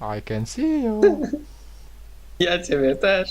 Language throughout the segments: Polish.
I can see you. Ja ciebie też.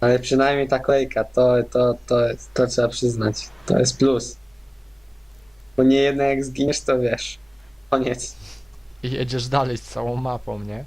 Ale przynajmniej ta kolejka, to, to, to, jest- to trzeba przyznać. To jest plus. Bo nie jednak jak zginiesz, to wiesz. Koniec. I jedziesz dalej z całą mapą, nie?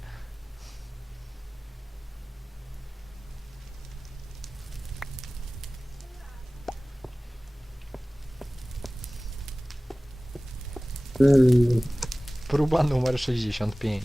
Próba numer 65.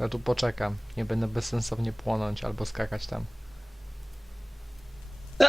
Ja tu poczekam. Nie będę bezsensownie płonąć albo skakać tam.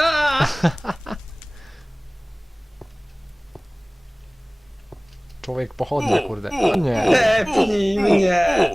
Człowiek pochodnia, kurde. Nie, Tepnij mnie!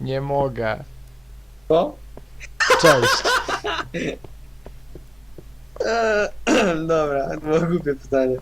nie mogę. O? Cześć. Eee, Dobra, to było głupie pytanie.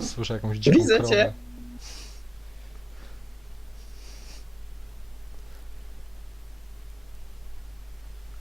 Słyszę jakąś dziką Widzę krowę. cię.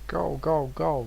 Go, go, go.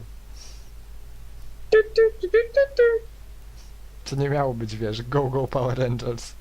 To nie miało być, wiesz, go, go Power Rangers.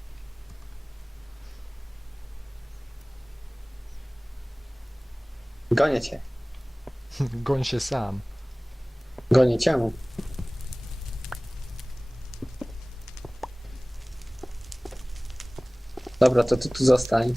Gonię cię. Goń się sam. Gonię cię. Dobra, to ty tu zostań.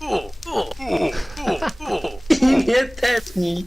Nie tepnij.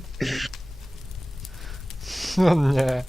No nie.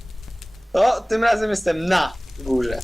O, tym razem jestem na górze.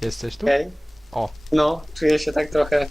Jesteś tu? Okej? O. No, czuję się tak trochę.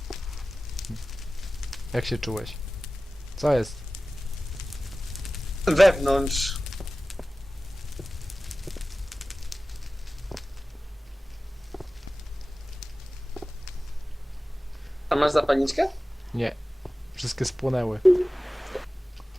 Jak się czułeś? Co jest? wewnątrz. A masz zapalniczkę? Nie. Wszystkie spłonęły.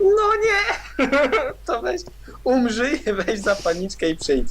No nie! To weź, umrzyj, weź zapalniczkę i przyjdź.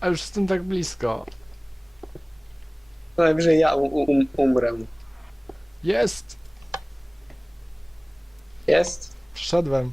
A już jestem tak blisko. Najwyżej ja um, um, umrę. Jest! Jest? Wszedłem.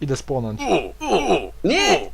Idę spłonąć. Nie!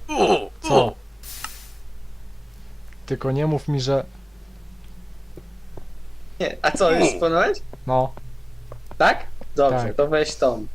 Co? Tylko nie mów mi, że... Nie, a co, już spłonąłeś? No, Tak? Dobrze, Tak. to weź tą.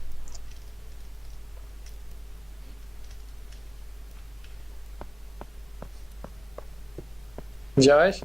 Wziąłeś?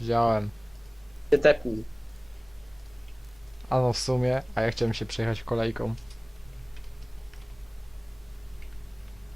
wziąłem. Się tepnij. A no w sumie, a ja chciałem się przejechać kolejką.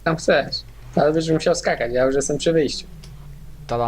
Tam chcesz. Ale będziesz musiał skakać, ja już jestem przy wyjściu. Tada!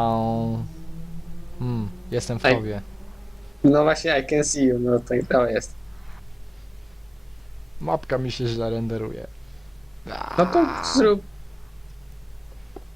Hmm, jestem w Ej. tobie. No właśnie, I can see you, no tak to jest. Mapka mi się źle renderuje. No to zrób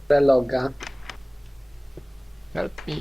reloga. Help me.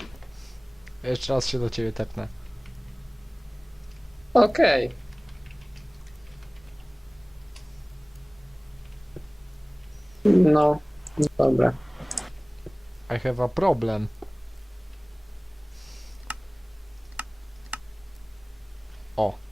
Jeszcze raz się do ciebie tepnę. Okej. No, dobra. I have a problem. O.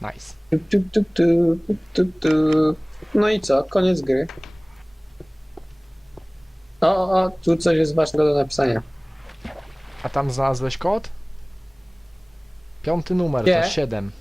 Nice. Tu, tu, tu, tu, tu, tu. No i co? Koniec gry. O, o, tu coś jest ważnego do napisania. A tam znalazłeś kod? Piąty numer, Nie. to 7.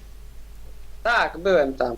Tak, byłem tam.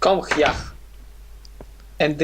Komchiach. And.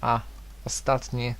A, ostatni.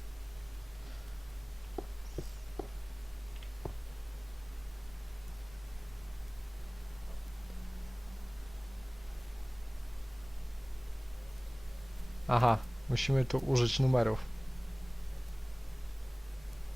Aha, musimy tu użyć numerów.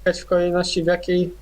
W kolejności w jakiej...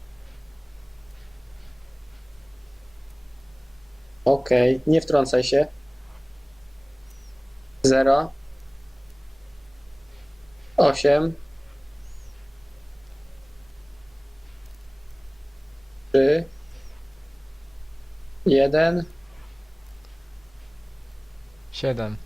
Okej, nie wtrącaj się. zero, osiem, trzy, jeden, 7.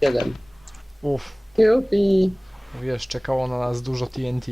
jeden. Uff, Jupi. wiesz, czekało na nas dużo TNT.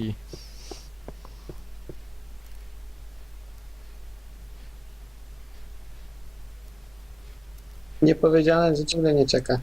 Nie powiedziane, że ciągle nie czeka.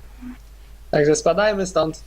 Także spadajmy stąd.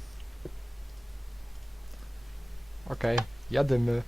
Okej, jadymy.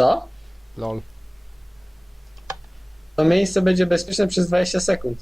Co? Lol. To miejsce będzie bezpieczne przez 20 sekund.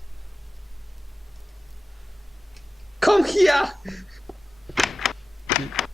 Kom here!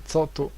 Co tu?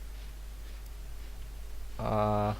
A...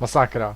Masakra.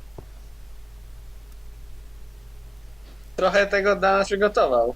Trochę tego dla nas przygotował.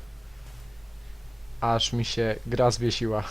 Aż mi się gra zwiesiła.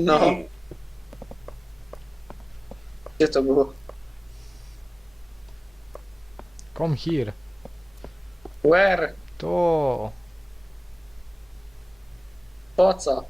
No. Gdzie to było? Come here. Where? To. Po co?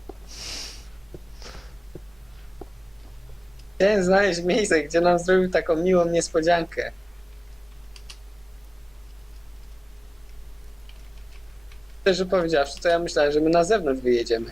Chciałem znaleźć miejsce, gdzie nam zrobił taką miłą niespodziankę. Szczerze powiedziawszy, to ja myślałem, że my na zewnątrz wyjedziemy.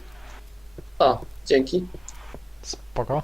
O, dzięki. Spoko.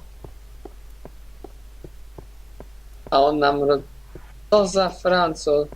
A on nam... Ro... Co za Franco?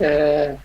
Eee,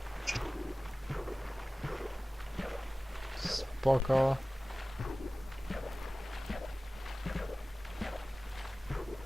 Spoko.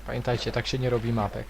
Pamiętajcie, tak się nie robi mapek.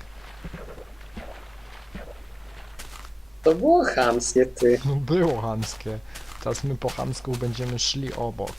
to było chamskie, ty. No było chamskie. Teraz my po chamsku będziemy szli obok.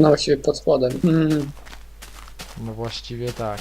No właściwie pod spodem. Mm. No właściwie tak.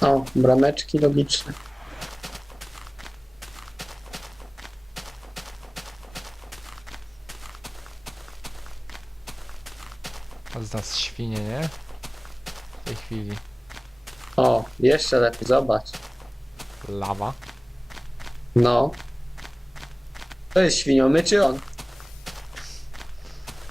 O, brameczki logiczne. A z nas świnie, nie? W tej chwili. O, jeszcze lepiej, zobacz. Lawa. No. To jest świniomy czy on?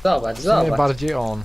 Zobacz, zobacz. bardziej on.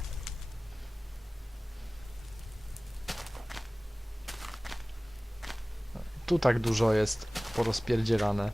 Tu tak dużo jest porozpierdzielane.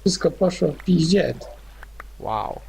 Wszystko poszło w piździe. Wow.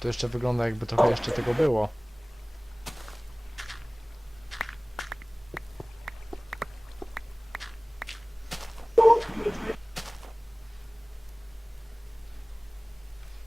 To jeszcze wygląda jakby trochę jeszcze tego było.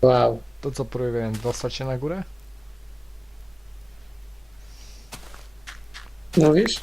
Wow. To co próbuję dostać się na górę? Mówisz?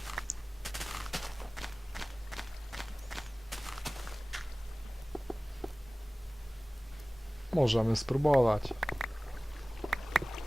Możemy spróbować.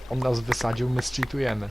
On nas wysadził, my zcheatujemy.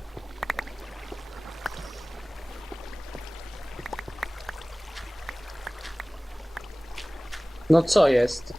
No co jest?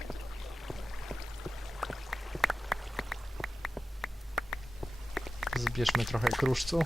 Zbierzmy trochę kruszcu.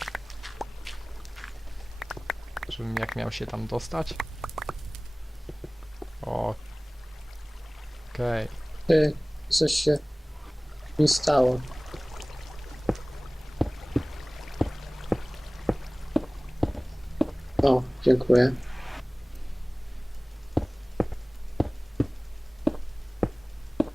Żebym jak miał się tam dostać. O. Okej. Ty, coś się mi stało. O, dziękuję.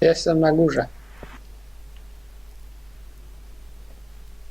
Jestem na górze.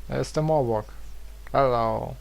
Ja Jestem obok. Hello.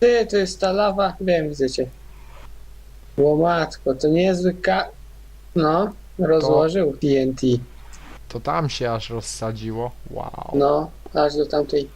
Ty, to jest ta lawa? Wiem, widzę cię. Łomatko, to niezły ka... No, rozłożył TNT. To tam się aż rozsadziło. Wow. No, aż do tamtej...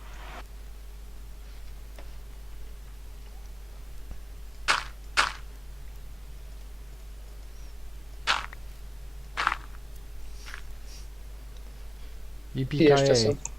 I I jeszcze są.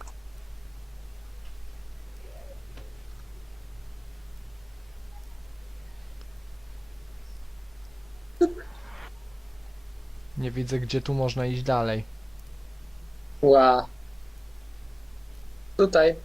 Widzę, gdzie tu można iść dalej. Ła. Tutaj.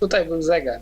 Tutaj był zegar.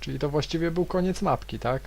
Czyli to właściwie był koniec mapki, tak?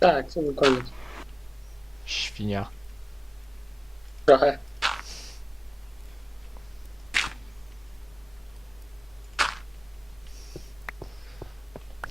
Tak, to był koniec. Świnia. Trochę.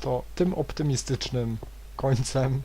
To tym optymistycznym końcem,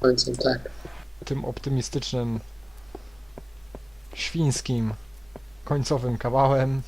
Końcem, tak. tym optymistycznym świńskim końcowym kawałem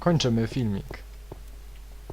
kończymy filmik.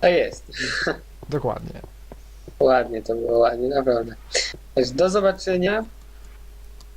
To jest. Dokładnie. Ładnie to było, ładnie, naprawdę. Do zobaczenia.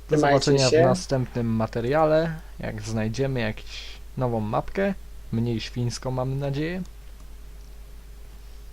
Do zobaczenia w następnym materiale, jak znajdziemy jakąś nową mapkę, mniej świńską mamy nadzieję.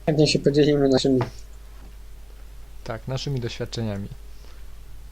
Chętnie się podzielimy naszymi Tak, naszymi doświadczeniami.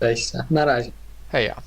wejścia. Na razie. Heja!